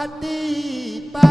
hati pa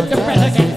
with the president.